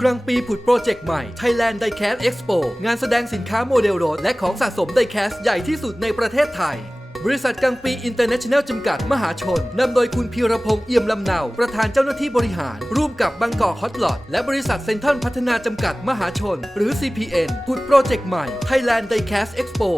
กลางปีผุดโปรเจกต์ใหม่ Thailand Diecast Expo งานแสดงสินค้าโมเดลรถและของสะสมไดแคสใหญ่ที่สุดในประเทศไทย บริษัทกังปีอินเตอร์เนชั่นแนลจำกัดมหาชน นำโดยคุณพีรพงษ์เอี่ยมลำเนา ประธานเจ้าหน้าที่บริหาร ร่วมกับบางกอกฮอตลอดและบริษัทเซนทรัลพัฒนาจำกัดมหาชน หรือ CPN ผุดโปรเจกต์ใหม่ Thailand Diecast Expo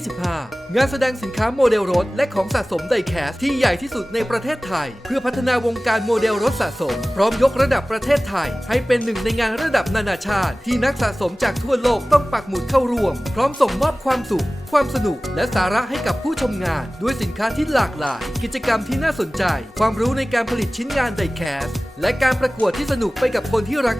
2025 งานแสดงสินค้าโมเดลรถ และของสะสม Diecast ที่ใหญ่ที่สุดในประเทศไทย เพื่อพัฒนาวงการโมเดลรถสะสม พร้อมยกระดับประเทศไทย ให้เป็นหนึ่งในงานระดับนานาชาติ ที่นักสะสมจากทั่วโลกต้องปักหมุดเข้าร่วม พร้อมส่งมอบความสุขความสนุกและสาระให้กับผู้ชมงาน ด้วยสินค้าที่หลากหลาย กิจกรรมที่น่าสนใจ ความรู้ในการผลิตชิ้นงานไดแคส และการประกวดที่สนุกไปกับคนที่รัก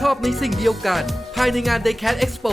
ชอบในสิ่งเดียวกัน ภายในงาน Diecast Expo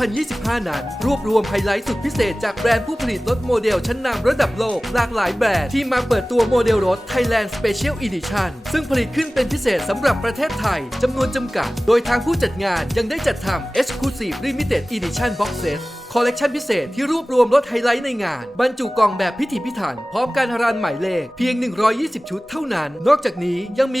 2025 นั้น รวบรวมไฮไลท์สุดพิเศษจากแบรนด์ผู้ผลิตรถโมเดลชั้นนำระดับโลก หลากหลายแบรนด์ที่มาเปิดตัวโมเดลรถ Thailand Special Edition ซึ่งผลิตขึ้นเป็นพิเศษสำหรับประเทศไทยจำนวนจำกัด โดยทางผู้จัดงานยังได้จัดทำ Exclusive Limited Edition Box Set คอลเลกชันพิเศษที่รวบรวมรถไฮไลท์ในงาน บรรจุกล่องแบบพิถีพิถัน พร้อมการรันหมายเลขเพียง 120 ชุดเท่านั้น นอกจากนี้ยังมี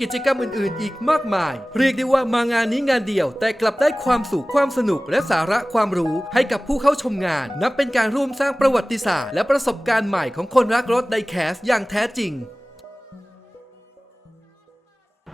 กิจกรรมอื่นๆอีกมากมาย เรียกได้ว่ามางานนี้งานเดียว แต่กลับได้ความสุขความสนุกและสาระความรู้ให้กับผู้เข้าชมงาน นับเป็นการร่วมสร้างประวัติศาสตร์และประสบการณ์ใหม่ของคนรักรถไดแคสอย่างแท้จริง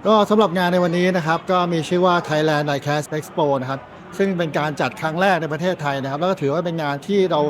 ก็สำหรับงานในวันนี้นะครับ ก็มีชื่อว่า Thailand Diecast Expo นะครับ ซึ่งเป็นการจัดครั้งแรกในประเทศไทยนะครับ แล้วก็ถือว่าเป็นงานที่เรา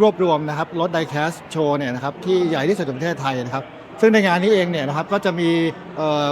รวบรวมนะครับรถ Diecast Show เนี่ยนะครับที่ใหญ่ที่สุดในประเทศไทยนะครับ ซึ่งในงานนี้เองเนี่ยนะครับก็จะมี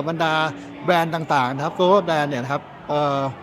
บรรดา แบรนด์ต่างๆนะครับ global brand เนี่ยนะครับ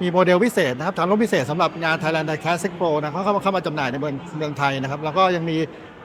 มีโมเดลพิเศษนะครับทำรถพิเศษสำหรับงาน Thailand Diecast Expo นะเขาเข้ามาเข้ามาจำหน่ายในเมืองเมืองไทยนะครับ แล้วก็ยังมี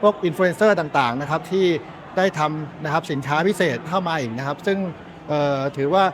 พวกอินฟลูเอนเซอร์ต่างๆนะครับที่ได้ทำนะครับสินค้าพิเศษเข้ามาอีกนะครับ ซึ่งถือว่า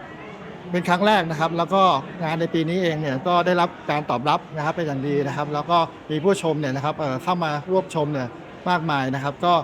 เป็นครั้งแรกนะครับ แล้วก็งานในปีนี้เองเนี่ยก็ได้รับการตอบรับนะครับเป็นอย่างดีนะครับ แล้วก็มีผู้ชมเนี่ยนะครับเข้ามาร่วมชมเนี่ยมากมายนะครับ ก็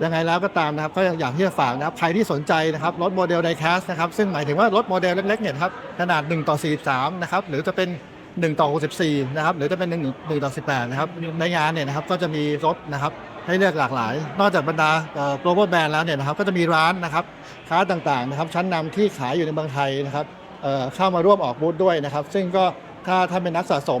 ยังไงแล้วก็ตามนะครับก็อยากที่จะฝากนะครับใครที่สนใจนะครับรถโมเดลไดแคสนะครับซึ่งหมายถึงว่ารถโมเดลเล็กๆเนี่ยครับขนาด1ต่อ43นะครับหรือจะเป็น1ต่อ64นะครับหรือจะเป็น1 1ต่อ18นะครับในงานเนี่ยนะครับก็จะมีรถนะครับให้เลือกหลากหลาย นอกจากบรรดาเอ่อ global brand แล้วเนี่ยนะครับก็จะมีร้านนะครับค้าต่างๆนะครับชั้นนำที่ขายอยู่ในเมืองไทยนะครับเอ่อเข้ามาร่วมออกบูธด้วยนะครับ ซึ่งก็ถ้าท่านเป็นนักสะสม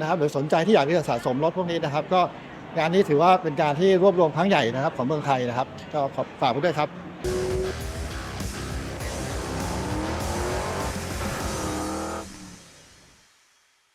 นะครับ หรือสนใจที่อยากที่จะสะสมรถพวกนี้นะครับ ก็ งานนี้ถือว่าเป็นการที่รวบรวมครั้งใหญ่นะครับของเมืองไทยนะครับ ก็ขอฝากไว้ด้วยครับ